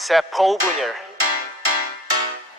세포 분열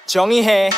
정의해.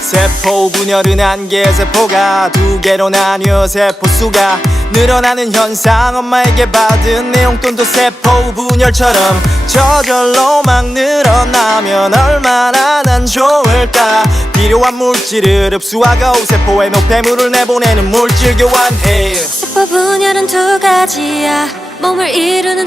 세포 분열은 한 개의 세포가 두 개로 나뉘어 세포 수가 늘어나는 현상. 엄마에게 받은 내 용돈도 세포 분열처럼 저절로 막 늘어나면 얼마나 난 좋을까? 필요한 물질을 흡수하고 세포에 노폐물을 내보내는 물질 교환해 세포 분열은 두 가지야 몸을 이루는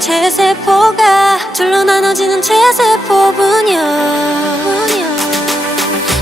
체세포가 둘로 나눠지는 체세포 분열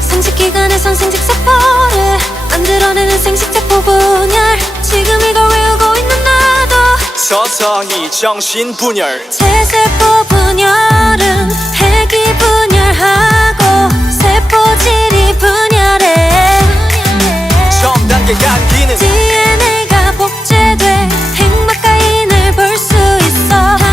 생殖기관에선 생殖세포를 만들어내는 생식세포 분열. 지금 이걸 외우고 있는 나도 서서히 정신 분열. 체세포 분열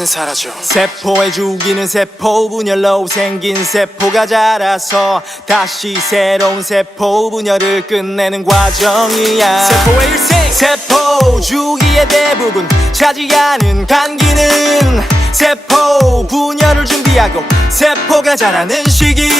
방추사는 사라져. 세포의 주기는 세포 분열로 생긴 세포가 자라서 다시 새로운 세포 분열을 끝내는 과정이야. 세포의 일생. 세포 주기의 대부분 차지하는 단기는 세포 분열을 준비하고 세포가 자라는 시기.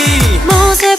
모세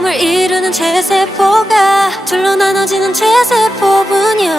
몸을 이루는 체세포가 둘로 나눠지는 체세포 분열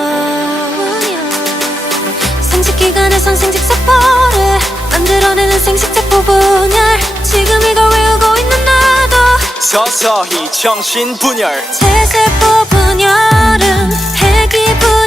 생殖기관에선 생殖세포를 만들어내는 생식세포 분열. 지금 이걸 외우고 있는 나도 서서히 정신 분열. 체세포 분열은 핵이 분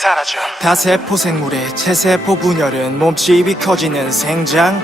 사라져. 다세포 생물의 체세포 분열은 몸집이 커지는 생장.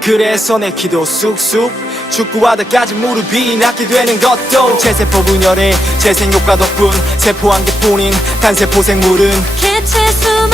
그래서 내 키도 쑥쑥 축구하다까지 무릎이 낫게 되는 것도 체세포 분열의 재생 효과 덕분 세포 한 개뿐인 단세포 생물은 개체 수